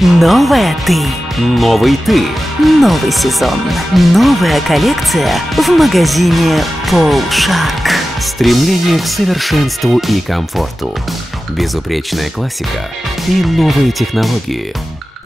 Новая ты. Новый ты. Новый сезон. Новая коллекция в магазине Paul & Shark. Стремление к совершенству и комфорту. Безупречная классика и новые технологии.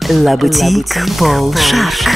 Бутик Paul & Shark.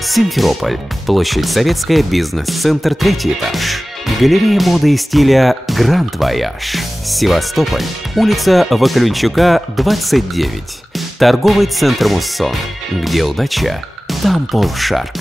Симферополь. Площадь Советская, бизнес-центр, третий этаж. Галерея моды и стиля Гранд Вояж. Севастополь. Улица Вакаленчука, 29. Торговый центр Муссон. Где удача, там Пол Шарк.